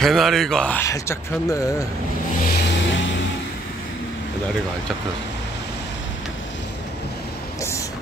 개나리가 활짝 폈네. 개나리가 활짝 폈어.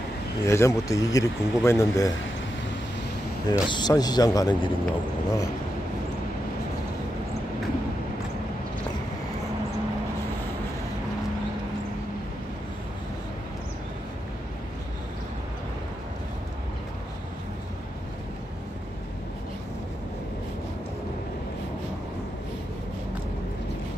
예전부터 이 길이 궁금했는데, 여기가 수산시장 가는 길인가 보구나.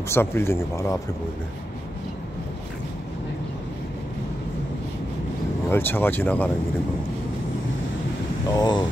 육산 빌딩이 바로 앞에 보이네. 열차가 지나가는 거. 어.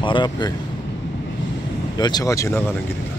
바로 앞에 열차가 지나가는 길이다.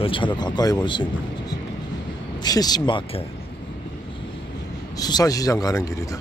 열차를 가까이 볼 수 있는 피시 마켓 수산시장 가는 길이다.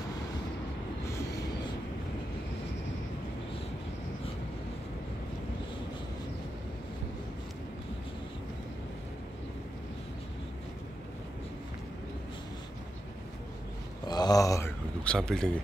아, 육산 빌딩이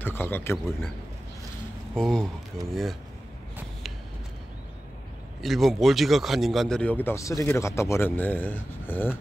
더 가깝게 보이네. 오, 여기에 일본 몰지각한 인간들이 여기다 쓰레기를 갖다 버렸네. 예?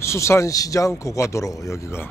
수산시장 고가도로 여기가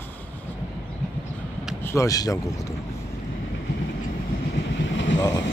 수산시장 고가도로. 아.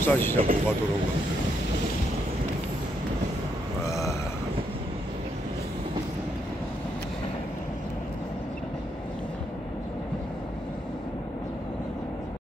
産したボカドロが。